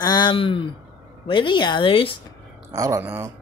Um, where are the others? I don't know.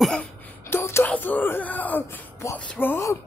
Don't talk to her. What's wrong?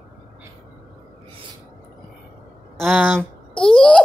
Um, Ooh,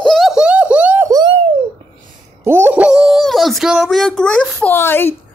Ooh, that's gonna be a great fight.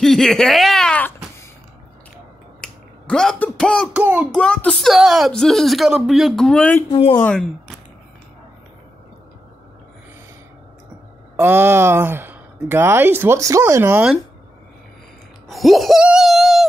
Yeah! Grab the popcorn, grab the stabs. This is gonna be a great one. Uh, guys, what's going on?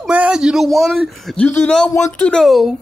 Man! You don't want to. You do not want to know,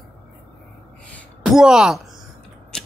bruh.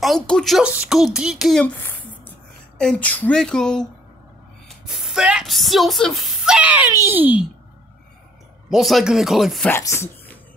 Uncle Jusco, DK, and and Treecko, Fapsils and Fatty. Most likely they call him Faps.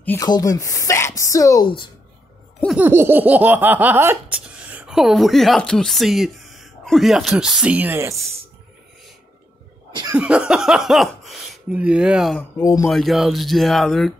He called him Fapsos. What? We have to see. We have to see this. yeah. Oh my God. Yeah. They're.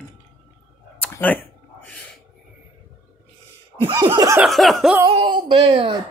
oh man.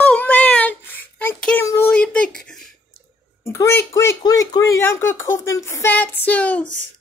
oh man, I can't believe the great, great, great, great uncle called them fatsos.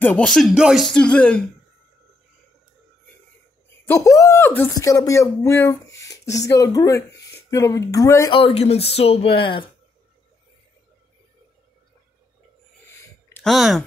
That wasn't nice to them. Oh, this is gonna be a weird. This is gonna great. Gonna be great argument so bad. Huh?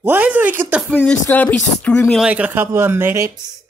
Why do I get the feeling it's gonna be streaming like a couple of minutes?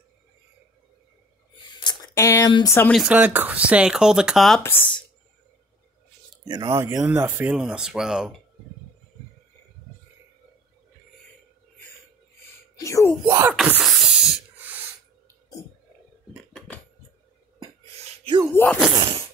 And somebody's gonna say, call the cops? You know, I'm getting that feeling as well. You what? You what?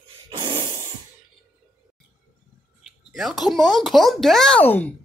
Yeah, come on, calm down.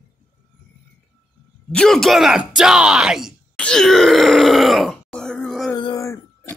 You're gonna die. Yeah. You're gonna die.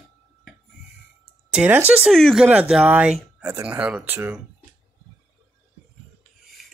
Did I just say you're gonna die? I think I heard it too.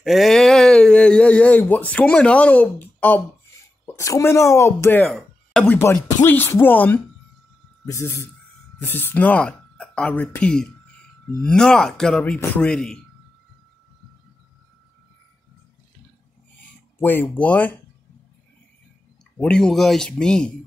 Hey, hey, hey, hey, what's going on? Um, what's going on out there? Everybody, please run. This is, this is not, I repeat, not gonna be pretty. Wait, what? What do you guys mean?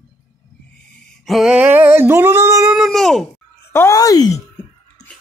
Hey, no, no, no, no, no, no, no! Hi!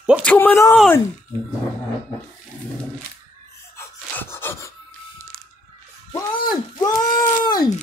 What's going on? Run! Run!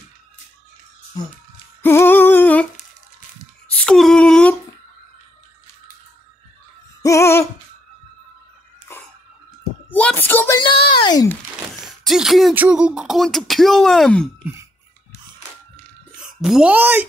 Ah! What's going on? DK and Treecko are going to kill him! What?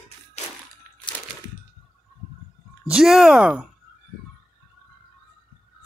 Yeah.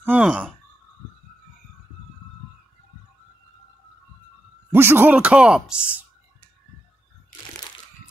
Huh. We should call the cops.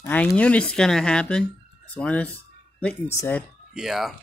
I knew this was gonna happen. As long as Leighton said. Yeah.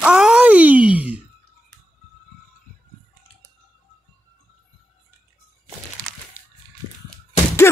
Aye!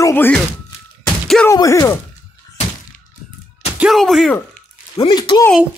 Over here! Get over here! Get over here! Let me go!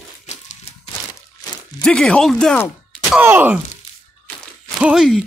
Dig it, hold it down! Ugh! Hi!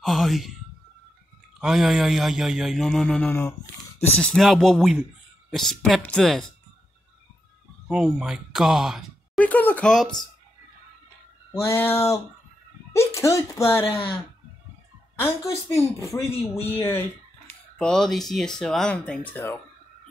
Hi! Ay, ay, ay, ay, ay, ay, no, no, no, no, no. This is not what we expected. Oh my god. We call the cops. Well, we could, but uh, Uncle's been pretty weird for all these years, so I don't think so.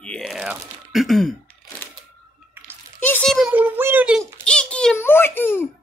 Yeah. He's even more weirder than Iggy and Morton.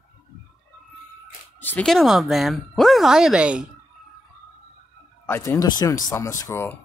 Speaking of them, where are they? I think they're still in summer school.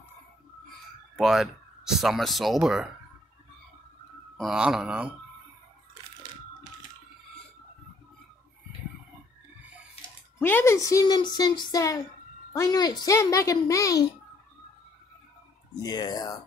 But summer sober. Well, I don't know. We haven't seen them since uh, uh, Final Exam back in May. Yeah.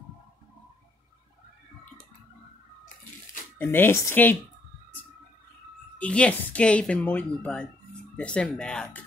And they escaped. He escaped and Morton, but they sent back.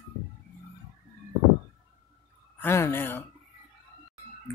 I don't know.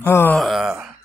Ah,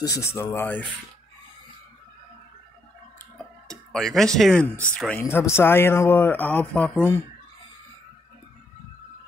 this is the life. Are you guys hearing screams outside in our our pop room?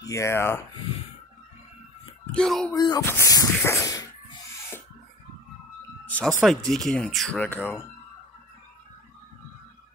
Yeah. Get over here. Sounds like DK and Treecko.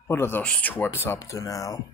What are those twerps up to now?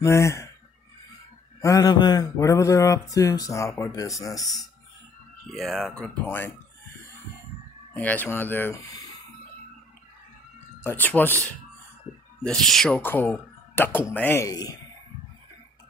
Meh. Whatever, whatever they're up to, it's not our business. Yeah, good point. You guys wanna do? Let's watch this show called Dakume.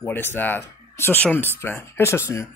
What is that? It's a some It's just new.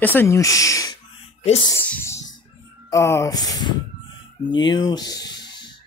It's a new sh. It's uh news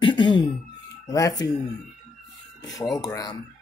laughing program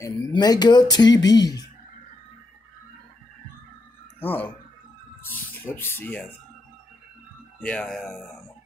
and Mega TV. Oh, let's see it. Yeah, yeah, yeah.